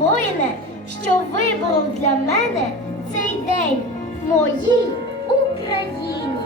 воїне, що виборов для мене цей день в моїй Україні.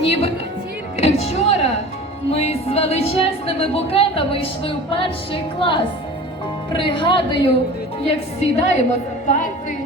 Ніби тільки вчора ми з величезними букетами йшли у перший клас. Пригадую, як сідаємо за парти,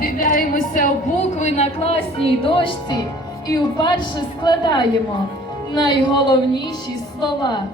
дивляємося у букви на класній дошці і вперше складаємо найголовніші слова.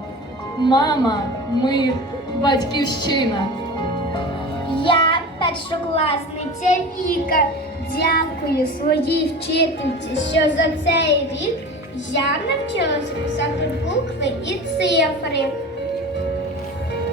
Мама, мир, батьківщина. Першокласниця Віка. Дякую своїй вчительці, що за цей рік я навчилася писати букви і цифри.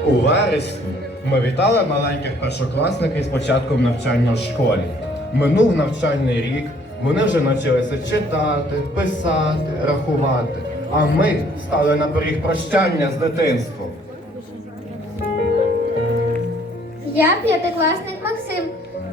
У вересні ми вітали маленьких першокласників з початком навчання в школі. Минув навчальний рік, вони вже навчилися читати, писати, рахувати. А ми стали на поріг прощання з дитинством. Я п'ятикласник Максим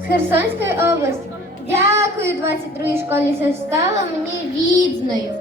з Херсонської області. Дякую 22-й школі, що стала мені рідною.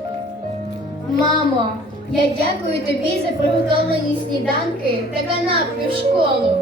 Мамо, я дякую тобі за приготовлені сніданки та канапки в школу.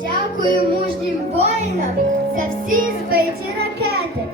Дякую мужнім воїнам за всі збиті ракети,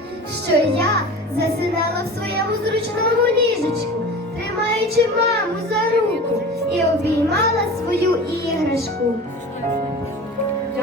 що я засинала в своєму зручному ліжечку, тримаючи маму за руку і обіймала свою іграшку.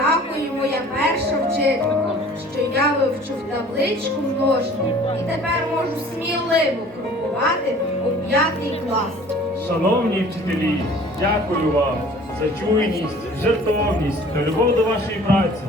Дякую, моя перша вчителько, що я вивчив табличку множення і тепер можу сміливо крокувати у п'ятий клас. Шановні вчителі, дякую вам за чуйність, жертовність та любов до вашої праці.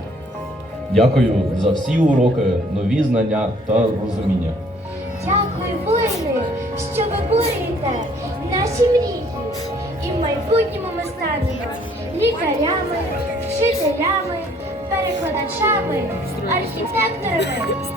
Дякую за всі уроки, нові знання та розуміння. Дякую, воїни, що ви борюєте наші мрії. І в майбутньому ми станемо лікарями, вчителями, перекладачами, архітекторами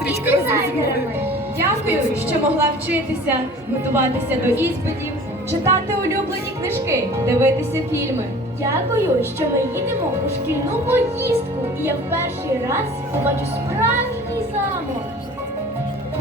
і дизайнерами. Дякую, що могла вчитися, готуватися до іспитів, читати улюблені книжки, дивитися фільми. Дякую, що ми їдемо у шкільну поїздку, і я в перший раз побачу справжній замок.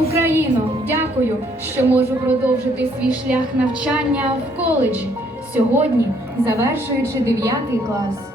Україно, дякую, що можу продовжити свій шлях навчання в коледжі. Сьогодні, завершуючи 9 клас.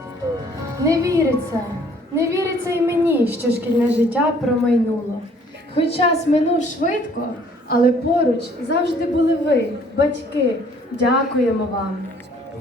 Не віриться, не віриться і мені, що шкільне життя промайнуло. Хоч час минув швидко, але поруч завжди були ви, батьки. Дякуємо вам.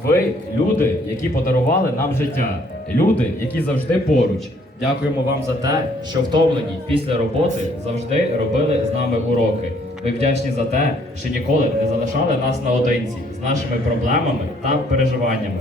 Ви люди, які подарували нам життя, люди, які завжди поруч. Дякуємо вам за те, що втомлені після роботи завжди робили з нами уроки. Ми вдячні за те, що ніколи не залишали нас наодинці з нашими проблемами та переживаннями.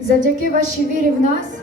Завдяки вашій вірі в нас,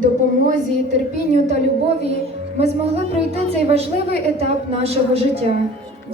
допомозі, терпінню та любові ми змогли пройти цей важливий етап нашого життя.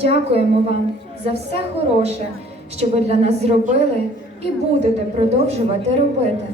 Дякуємо вам за все хороше, що ви для нас зробили і будете продовжувати робити.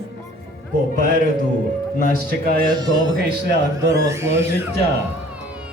Попереду нас чекає довгий шлях дорослого життя.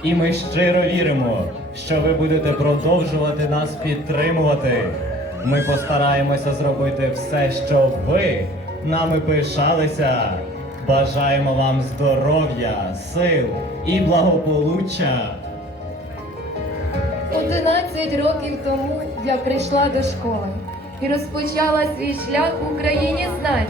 І ми щиро віримо, що ви будете продовжувати нас підтримувати. Ми постараємося зробити все, щоб ви нами пишалися. Бажаємо вам здоров'я, сил і благополуччя. 11 років тому я прийшла до школи і розпочала свій шлях в Україні знань.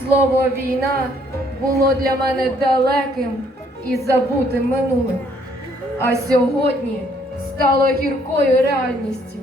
Слово війна було для мене далеким і забутим минулим. А сьогодні стало гіркою реальністю.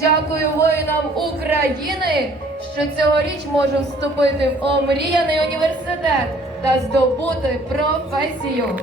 Дякую воїнам України, що цьогоріч можу вступити в омріяний університет та здобути професію.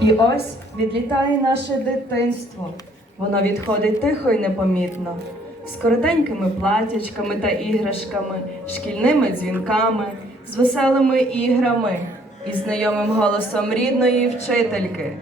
І ось відлітає наше дитинство. Воно відходить тихо і непомітно, з коротенькими платячками та іграшками, шкільними дзвінками, з веселими іграми і знайомим голосом рідної вчительки.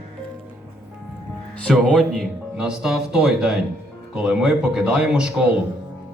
Сьогодні настав той день, коли ми покидаємо школу,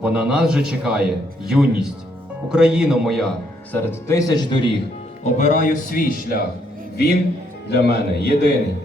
бо на нас вже чекає юність. Україно моя, серед тисяч доріг обираю свій шлях. Він для мене єдиний.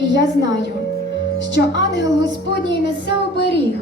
І я знаю, що ангел Господній несе оберіг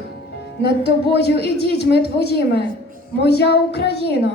над тобою і дітьми твоїми, моя Україно.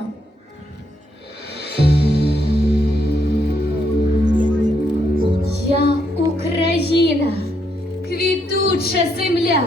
Квітуча земля,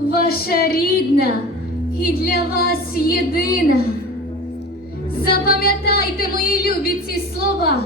ваша рідна і для вас єдина. Запам'ятайте мої любі ці слова.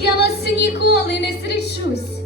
Я вас ніколи не зречусь,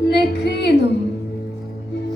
не кину.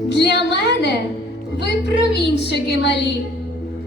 Для мене ви промінчики малі,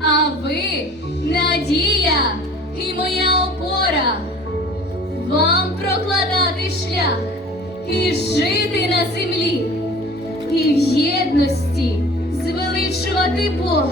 а ви надія і моя опора. Вам прокладати шлях і жити на землі, і в єдності звеличувати Бога.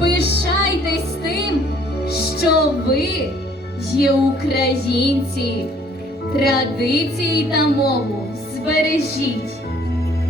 Пишайтесь тим, що ви є українці, традиції та мову збережіть.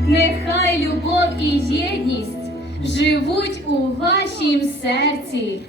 Нехай любов і єдність живуть у вашім серці.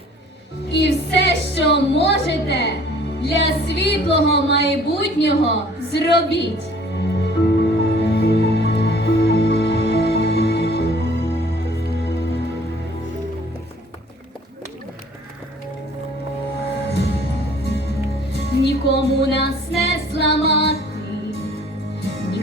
І все, що можете для світлого майбутнього зробіть.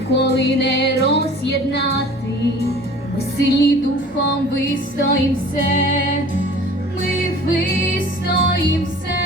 Ніколи не роз'єднати. Ми сильні духом вистоїм все, ми вистоїм все.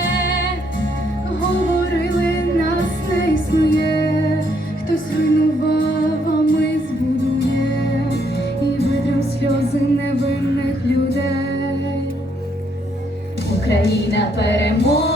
Говорили, нас не існує, хтось руйнував, а ми збудує, і витрим сльози невинних людей. Україна переможе,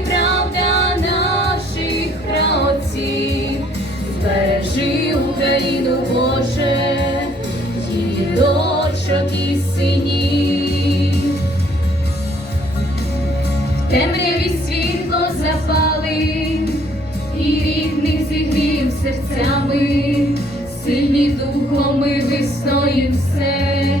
духом ми вистоїм все,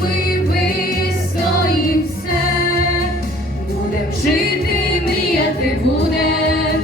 ми вистоїм все, будем жити, мріяти будем,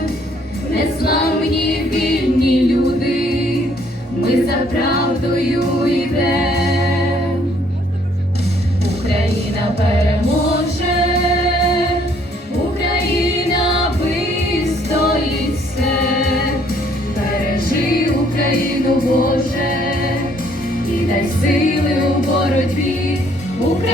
незламні вільні люди, ми за правдою йдем. Україна переможе,